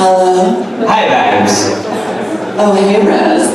Hello? Hi, babes. Oh, hey, Rez.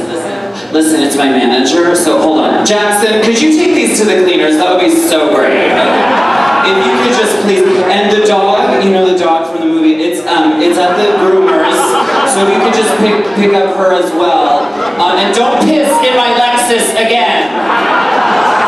Listen, it's my manager, so hold on. Jackson, could you take these to the cleaners? That would be so great. If you could just please, and the dog, you know the dog from the movie, it's um, it's at the groomers, so if you could just pick pick up her as well. Um, and don't piss in my Lexus again.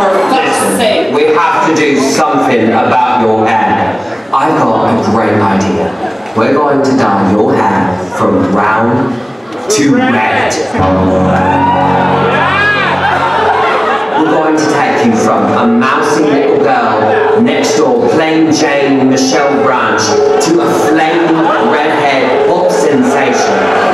For fuck's sake. We have to do something about your hair. I've got a great idea we're going to dye your hair from brown to red. We're going to take you from a mousy little girl next door, plain Jane Michelle Brown,